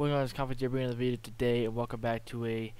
Welcome to this conference you're bringing the video today and welcome back to a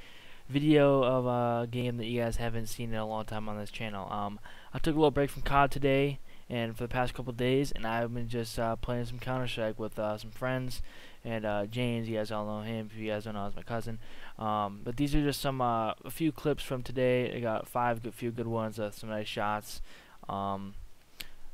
video of a game that you guys haven't seen in a long time on this channel. Um, I took a little break from COD today and for the past couple days and I've been just uh, playing some Counter-Strike with uh, some friends and uh, James, you guys all know him, if you guys don't know, he's my cousin. Um, but these are just some, uh, a few clips from today. I got five good, few good ones, uh, some nice shots. Um,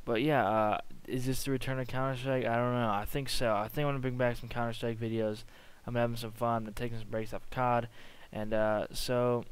but yeah, uh, is this the return of Counter Strike? I don't know. I think so. I think I'm gonna bring back some Counter Strike videos. I'm having some fun. I'm taking some breaks off of COD, and uh, so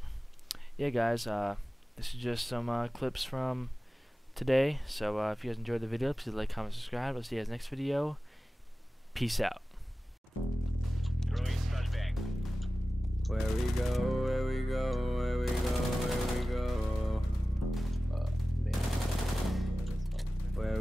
yeah, guys. Uh, this is just some uh, clips from today. So uh, if you guys enjoyed the video, please like, comment, subscribe. I'll see you guys next video. Peace out.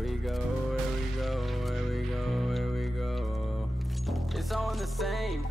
We go, where we go, where we go, where we go. It's all in the same.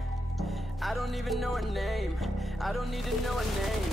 I don't even know her name. I don't need to know her name.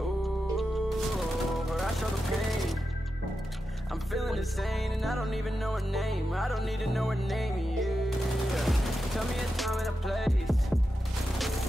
Ooh, where I show the pain. I'm feeling insane and I don't even know her name. I don't need to know her name, yeah. Tell me a time and a place.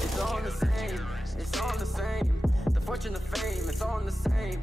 It's all the same, it's all the same. The fortune, the fame, it's all the same.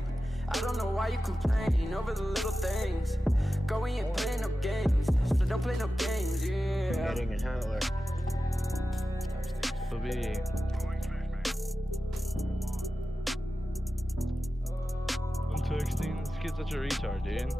I don't know why you complain over the little things. Go, we ain't playing no games, so don't play no games, yeah. Getting a handler. Will be. I'm texting. This kid's such a retard, dude.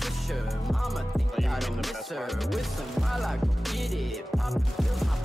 Swisher, mama think Oh, I don't miss her. part? With some while I go get it. Pop and fill my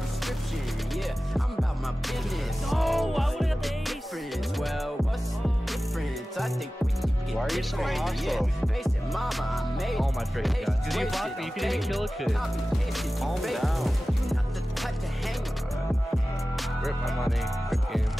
can get Why are so different, hostile? Yeah. Face it, mama, I made Oh my freaking Taste god. Because you wasted, blocked me, you I'm couldn't even kill a kid. Copy, paste it, you Calm down. You not the type to hang with. Rip my money. Rip game.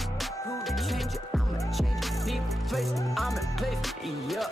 Who change it? I'ma change it. Need place, I'm in place. Yup.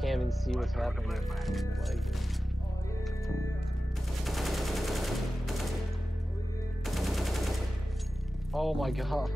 Can't even see what's happening. Like, oh my god.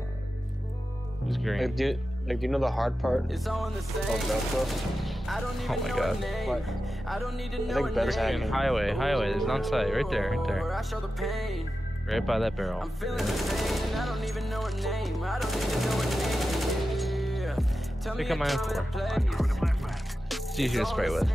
Who's Like, green? do, like, do you know the hard part It's all in the of same. Velcro? I don't even Oh my know God. What? I don't need to know think her Ben's name. Highway, highway. There's none sight. Right there, right there. I show the pain. Right by that barrel. I'm feeling insane and I don't even know her name. I don't need to know her name. Yeah. Tell Pick me up my a time and a M4. It's easy to spray with.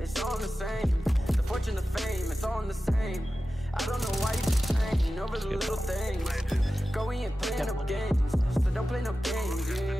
It's all the same. The fortune, the fame, it's all the same. I don't know why you complain over the little things. Go, we ain't playing no games, so don't play no games, yeah.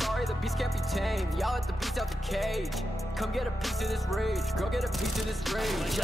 Sorry, the beast can't be tamed. Y'all let the beast out the cage. Come get a piece of this rage. Go get a piece of this rage.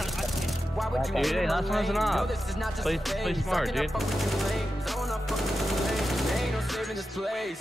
Why would you Dude, hey, my last one's lane? an op. No, this is not just Play- play smart, dude. fuck with you lames. I wanna fuck with you lames. There ain't no saving this place.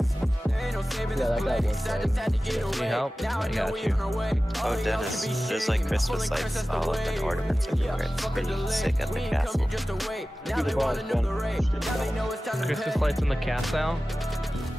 Ain't no saving Yeah, this place. I just had to get away. help? Now I I got we you. on our way. All Oh, Dennis, there's like. Christmas lights all up away. and ornaments Yeah, everywhere. It's pretty sick at the We ain't come castle. here just to wait. Now they the wanna boss know the gun. rate. Now they know it's time to Christmas lights in the castle.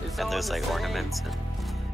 It's And there's like ornaments and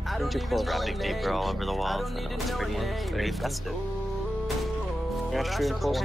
I don't Too even close. know her wrapping paper all over the walls, don't and it looks know her pretty, name. pretty festive. Ooh, You're I not shooting show the close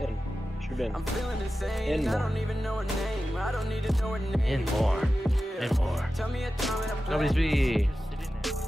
In. Shoot in. I'm feeling insane. In more. don't even know her name. I don't need to know her name. In more. In more. Tell me and a. Nobody's B.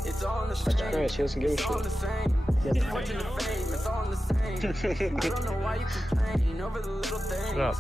It's all in the That's same. Chris, he doesn't give a It's all the same. The fortune, the fame, it's all the same. I don't know why you complain over the little things.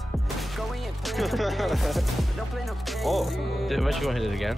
What up? Go in, play no games. Don't play no games. Oh. yeah. Dude, what you gonna hit it again?